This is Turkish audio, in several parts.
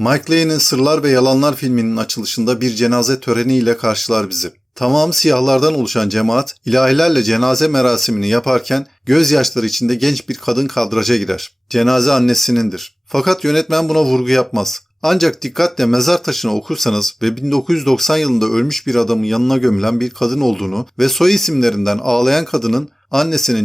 Mike Leigh'nin Sırlar ve Yalanlar filminin açılışında bir cenaze töreniyle karşılar bizi. Tamamı siyahlardan oluşan cemaat ilahilerle cenaze merasimini yaparken gözyaşları içinde genç bir kadın kadraja girer. Cenaze annesinindir. Fakat yönetmen buna vurgu yapmaz. Ancak dikkatle mezar taşını okursanız ve 1990 yılında ölmüş bir adamın yanına gömülen bir kadın olduğunu ve soy isimlerinden ağlayan kadının annesinin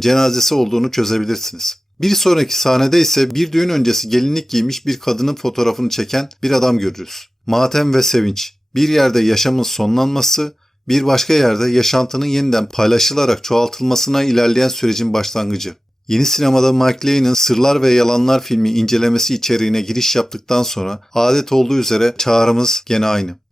cenazesi olduğunu çözebilirsiniz. Bir sonraki sahnede ise bir düğün öncesi gelinlik giymiş bir kadının fotoğrafını çeken bir adam görürüz. Matem ve sevinç, bir yerde yaşamın sonlanması, bir başka yerde yaşantının yeniden paylaşılarak çoğaltılmasına ilerleyen sürecin başlangıcı. Yeni sinemada Mike Leigh'nin Sırlar ve Yalanlar filmi incelemesi içeriğine giriş yaptıktan sonra adet olduğu üzere çağrımız gene aynı.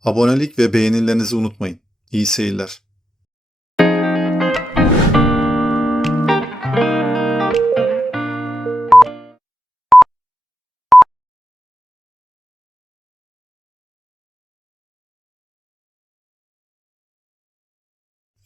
Abonelik ve beğenilerinizi unutmayın. İyi seyirler.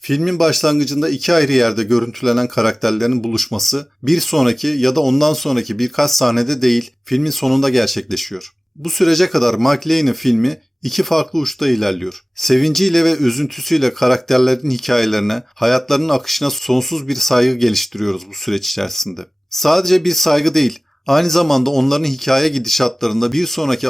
Filmin başlangıcında iki ayrı yerde görüntülenen karakterlerin buluşması bir sonraki ya da ondan sonraki birkaç sahnede değil filmin sonunda gerçekleşiyor. Bu sürece kadar Leigh'nin filmi iki farklı uçta ilerliyor. Sevinciyle ve üzüntüsüyle karakterlerin hikayelerine, hayatlarının akışına sonsuz bir saygı geliştiriyoruz bu süreç içerisinde. Sadece bir saygı değil, Aynı zamanda onların hikaye gidişatlarında bir sonraki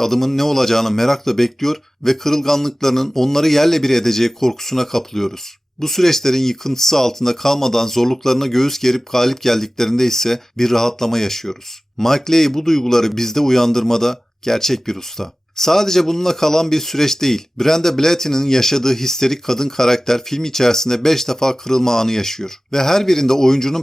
adımın ne olacağını merakla bekliyor ve kırılganlıklarının onları yerle bir edeceği korkusuna kapılıyoruz. Bu süreçlerin yıkıntısı altında kalmadan zorluklarına göğüs gerip galip geldiklerinde ise bir rahatlama yaşıyoruz. Mike Leigh bu duyguları bizde uyandırmada gerçek bir usta. Sadece bununla kalan bir süreç değil. Brenda Blatty'nin yaşadığı histerik kadın karakter film içerisinde 5 defa kırılma anı yaşıyor. Ve her birinde oyuncunun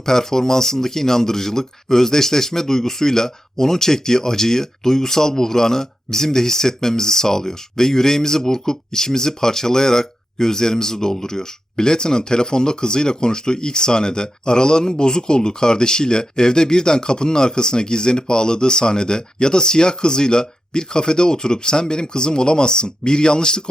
performansındaki inandırıcılık, özdeşleşme duygusuyla onun çektiği acıyı, duygusal buhranı bizim de hissetmemizi sağlıyor. Ve yüreğimizi burkup içimizi parçalayarak gözlerimizi dolduruyor. Blatty'nin telefonda kızıyla konuştuğu ilk sahnede, aralarının bozuk olduğu kardeşiyle evde birden kapının arkasına gizlenip ağladığı sahnede ya da siyah kızıyla bir kafede oturup sen benim kızım olamazsın. Bir yanlışlık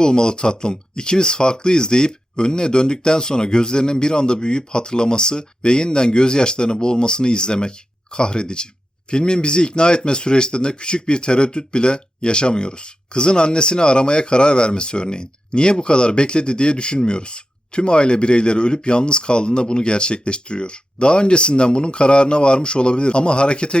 olmalı tatlım. İkimiz farklıyız deyip önüne döndükten sonra gözlerinin bir anda büyüyüp hatırlaması ve yeniden gözyaşlarını boğulmasını izlemek kahredici. Filmin bizi ikna etme süreçlerinde küçük bir tereddüt bile yaşamıyoruz. Kızın annesini aramaya karar vermesi örneğin. Niye bu kadar bekledi diye düşünmüyoruz. Tüm aile bireyleri ölüp yalnız kaldığında bunu gerçekleştiriyor. Daha öncesinden bunun kararına varmış olabilir ama harekete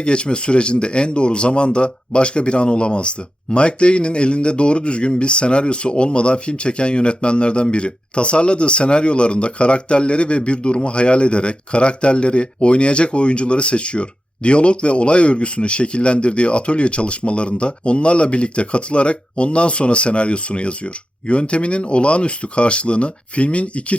geçme sürecinde en doğru zaman da başka bir an olamazdı. Mike Leigh'nin elinde doğru düzgün bir senaryosu olmadan film çeken yönetmenlerden biri. Tasarladığı senaryolarında karakterleri ve bir durumu hayal ederek karakterleri, oynayacak oyuncuları seçiyor. Diyalog ve olay örgüsünü şekillendirdiği atölye çalışmalarında onlarla birlikte katılarak ondan sonra senaryosunu yazıyor. Yönteminin olağanüstü karşılığını filmin iki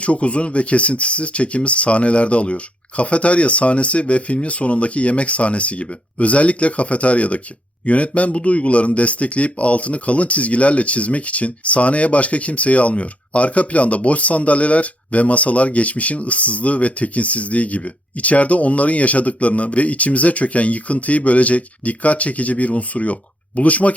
çok uzun ve kesintisiz çekimi sahnelerde alıyor. Kafeterya sahnesi ve filmin sonundaki yemek sahnesi gibi. Özellikle kafeteryadaki. Yönetmen bu duyguların destekleyip altını kalın çizgilerle çizmek için sahneye başka kimseyi almıyor. Arka planda boş sandalyeler ve masalar geçmişin ıssızlığı ve tekinsizliği gibi. İçeride onların yaşadıklarını ve içimize çöken yıkıntıyı bölecek dikkat çekici bir unsur yok. Buluşmak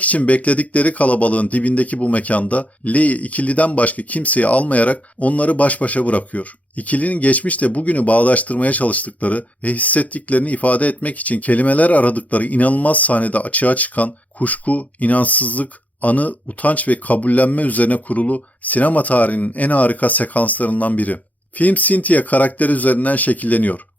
için bekledikleri kalabalığın dibindeki bu mekanda Lee'yi ikiliden başka kimseyi almayarak onları baş başa bırakıyor. İkilinin geçmişte bugünü bağdaştırmaya çalıştıkları ve hissettiklerini ifade etmek için kelimeler aradıkları inanılmaz sahnede açığa çıkan kuşku, inansızlık, anı, utanç ve kabullenme üzerine kurulu sinema tarihinin en harika sekanslarından biri. Film Cynthia karakteri üzerinden şekilleniyor.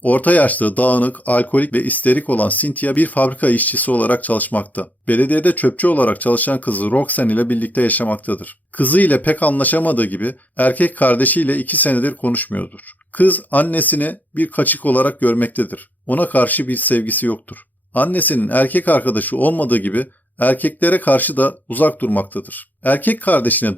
Orta yaşlı, dağınık, alkolik ve isterik olan Cynthia bir fabrika işçisi olarak çalışmakta. Belediyede çöpçü olarak çalışan kızı Roxanne ile birlikte yaşamaktadır. Kızı ile pek anlaşamadığı gibi erkek kardeşiyle iki senedir konuşmuyordur. Kız annesini bir kaçık olarak görmektedir. Ona karşı bir sevgisi yoktur. Annesinin erkek arkadaşı olmadığı gibi erkeklere karşı da uzak durmaktadır. Erkek kardeşine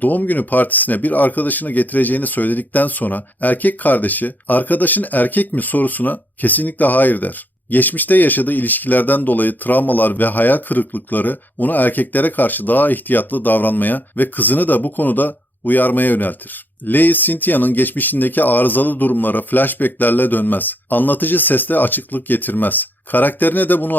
doğum günü partisine bir arkadaşını getireceğini söyledikten sonra erkek kardeşi arkadaşın erkek mi sorusuna kesinlikle hayır der. Geçmişte yaşadığı ilişkilerden dolayı travmalar ve hayal kırıklıkları onu erkeklere karşı daha ihtiyatlı davranmaya ve kızını da bu konuda uyarmaya yöneltir. Leigh Cynthia'nın geçmişindeki arızalı durumlara flashbacklerle dönmez. Anlatıcı sesle açıklık getirmez. Karakterine de bunu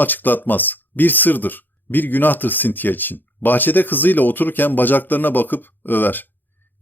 açıklatmaz. Bir sırdır. Bir günahtır Cynthia için. Bahçede kızıyla otururken bacaklarına bakıp över.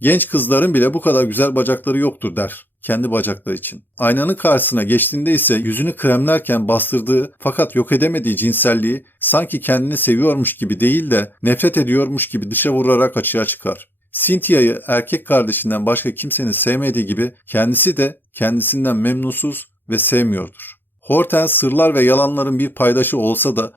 Genç kızların bile bu kadar güzel bacakları yoktur der. kendi bacakları için. Aynanın karşısına geçtiğinde ise yüzünü kremlerken bastırdığı fakat yok edemediği cinselliği sanki kendini seviyormuş gibi değil de nefret ediyormuş gibi dışa vurarak açığa çıkar. Cynthia'yı erkek kardeşinden başka kimsenin sevmediği gibi kendisi de kendisinden memnunsuz ve sevmiyordur. Hortense sırlar ve yalanların bir paydaşı olsa da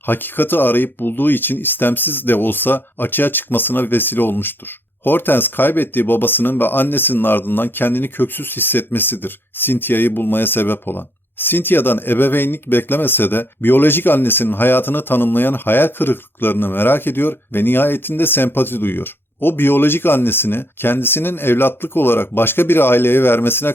hakikati arayıp bulduğu için istemsiz de olsa açığa çıkmasına vesile olmuştur. Hortense kaybettiği babasının ve annesinin ardından kendini köksüz hissetmesidir Cynthia'yı bulmaya sebep olan. Cynthia'dan ebeveynlik beklemese de biyolojik annesinin hayatını tanımlayan hayal kırıklıklarını merak ediyor ve nihayetinde sempati duyuyor. O biyolojik annesini kendisinin evlatlık olarak başka bir aileye vermesine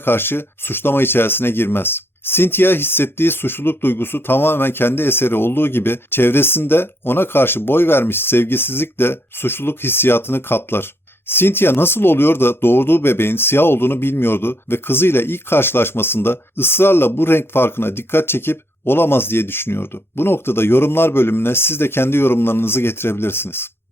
karşı suçlama içerisine girmez. Cynthia hissettiği suçluluk duygusu tamamen kendi eseri olduğu gibi çevresinde ona karşı boy vermiş sevgisizlik de suçluluk hissiyatını katlar. Cynthia nasıl oluyor da doğurduğu bebeğin siyah olduğunu bilmiyordu ve kızıyla ilk karşılaşmasında ısrarla bu renk farkına dikkat çekip olamaz diye düşünüyordu. Bu noktada yorumlar bölümüne siz de kendi yorumlarınızı getirebilirsiniz.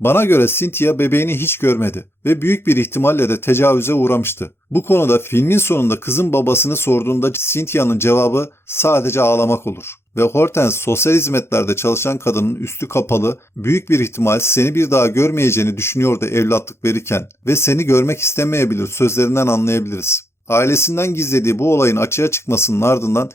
Bana göre Cynthia bebeğini hiç görmedi ve büyük bir ihtimalle de tecavüze uğramıştı. Bu konuda filmin sonunda kızın babasını sorduğunda Cynthia'nın cevabı sadece ağlamak olur. Ve Hortense sosyal hizmetlerde çalışan kadının üstü kapalı, büyük bir ihtimal seni bir daha görmeyeceğini düşünüyordu evlatlık verirken ve seni görmek istemeyebilir sözlerinden anlayabiliriz. Ailesinden gizlediği bu olayın açığa çıkmasının ardından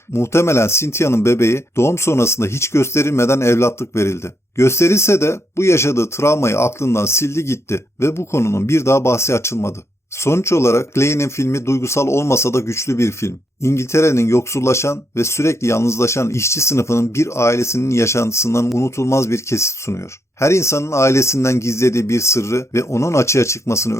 muhtemelen Cynthia'nın bebeği doğum sonrasında hiç gösterilmeden evlatlık verildi. Gösterilse de bu yaşadığı travmayı aklından sildi gitti ve bu konunun bir daha bahsi açılmadı. Sonuç olarak Clay'nin filmi duygusal olmasa da güçlü bir film. İngiltere'nin yoksullaşan ve sürekli yalnızlaşan işçi sınıfının bir ailesinin yaşantısından unutulmaz bir kesit sunuyor. Her insanın ailesinden gizlediği bir sırrı ve onun açığa çıkmasını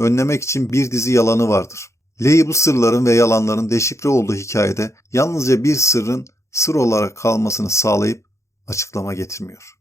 önlemek için bir dizi yalanı vardır. Leigh bu sırların ve yalanların deşifre olduğu hikayede yalnızca bir sırrın sır olarak kalmasını sağlayıp açıklama getirmiyor.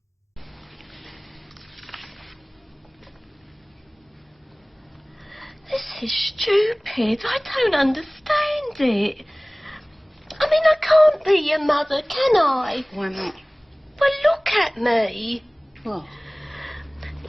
Is stupid. I don't understand it. I mean, I can't be your mother, can I? Why not? Well, look at me. Well,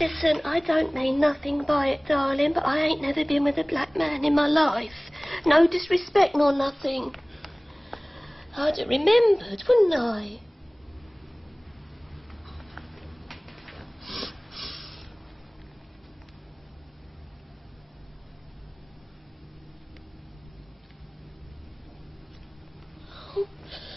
Listen, I don't mean nothing by it, darling, but I ain't never been with a black man in my life. No disrespect nor nothing. I'd have remembered, wouldn't I?